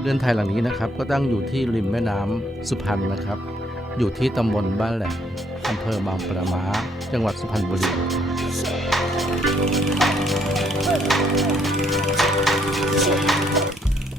เรือนไทยหลังนี้นะครับก็ตั้งอยู่ที่ริมแม่น้ำสุพรรณนะครับ อยู่ที่ตำบลบ้านแหลมอำเภอบางปะมาจังหวัดสุพรรณบุรี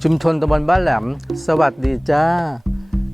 ชุมชนตำบลบ้านแหลม สวัสดีจ้า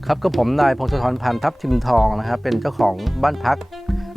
ครับก็ผมนายพงศธรพันธ์ทับทิมทองนะครับ เป็นเจ้าของบ้านพัก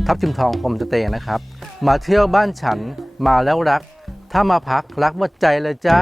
ทับทิมทองโฮมสเตย์นะครับ มาเที่ยวบ้านฉันมาแล้วรัก ถ้ามาพักรักหมดใจเลยจ้า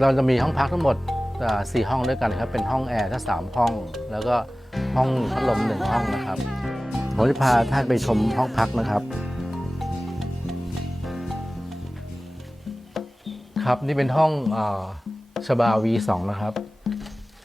เราจะมีห้องพักทั้งหมดอ่าสี่ห้องด้วยกันครับ เป็นห้องแอร์ทั้ามห้อง แล้วก็ห้องพัดลมหนึ่งห้องนะครับผมจะพาท่านไปชมห้องพักนะครับครับนี่เป็นห้องอาชบา V2 นะครับ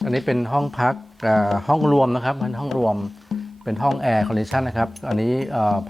อันนี้เป็นห้องพักห้องรวมนะครับเป็นห้องรวมเป็นห้องแอร์คอนดิชันนะครับ อันนี้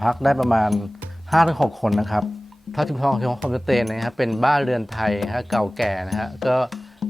พักได้ประมาณ5-6 คนนะครับ ถ้าจุมทองที่ห้องคอมสเตย์นะครับเป็นบ้านเรือนไทยนะฮะเก่าแก่นะฮะก็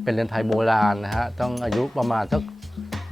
เป็นเรือนไทยโบราณนะฮะต้องอายุประมาณสัก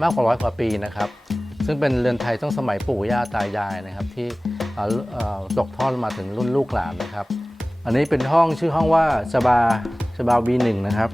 มากกว่าร้อยกว่าปีนะครับ ซึ่งเป็นเรือนไทยต้องสมัยปู่ย่าตายายนะครับที่ตกทอดมาถึงรุ่นลูกหลานนะครับ อันนี้เป็นห้องชื่อห้องว่าชบาชบา V1 นะครับ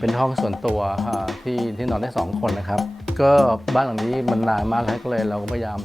เป็นห้องส่วนตัวที่ที่นอนได้สองคนนะครับ ก็บ้านหลังนี้มันนานมากแล้วก็เลยเราก็พยายาม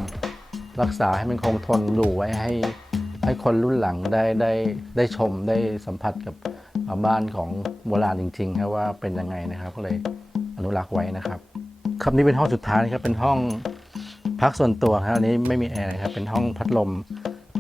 รักษาให้มันคงทนอยู่ไว้ให้ ให้คนรุ่นหลังได้ได้ได้ชมได้สัมผัสกับบ้านของโบราณจริงๆครับว่าเป็นยังไงนะครับก็เลยอนุรักษ์ไว้นะครับครับนี่เป็นห้องสุดท้ายนะครับเป็นห้องพักส่วนตัวครับอันนี้ไม่มีแอร์นะครับเป็นห้องพัดลม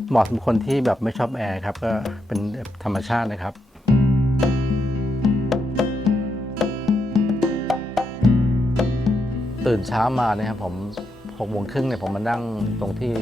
เหมาะสำหรับคนที่แบบไม่ชอบแอร์ครับก็เป็นธรรมชาตินะครับตื่นเช้ามาเนี่ยครับผมหกโมงครึ่งเนี่ยผมมานั่งตรงที่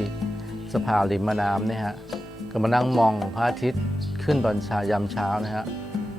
สะพานริมแม่น้ำเนี่ยฮะ ก็มานั่งมองพระอาทิตย์ขึ้นตอนชายามเช้านะฮะ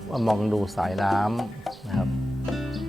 ว่ามองดูสายน้ำนะครับ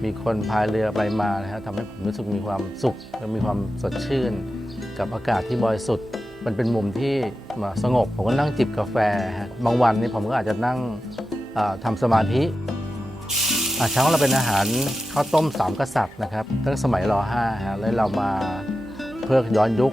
มีคนพายเรือไปมานะฮะทำให้ผมรู้สึกมีความสุขและมีความสดชื่น กับอากาศที่บริสุทธิ์มันเป็นมุมที่มาสงบ ผมก็นั่งจิบกาแฟฮะบางวันนี่ผมก็อาจจะนั่งอ่าทำสมาธิอาเช้าเราเป็นอาหารข้าวต้มสามกษัตริย์นะครับตั้งสมัยรห้าฮะแล้วเรามาเพื่อย้อนยุค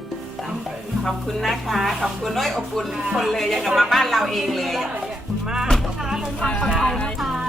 ขอบคุณนะคะ ขอบคุณน้อยอบอุ่นทุกคนเลยอย่างกับมาบ้านเราเองเลยขอบคุณมากขอบคุณค่ะ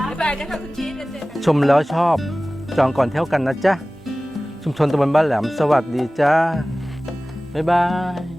บ๊ายบายนะคะคุณชีสเจอกัน ชมแล้วชอบจองก่อนเที่ยวกันนะจ๊ะ ชุมชนตำบลบ้านแหลมสวัสดีจ้า บ๊ายบาย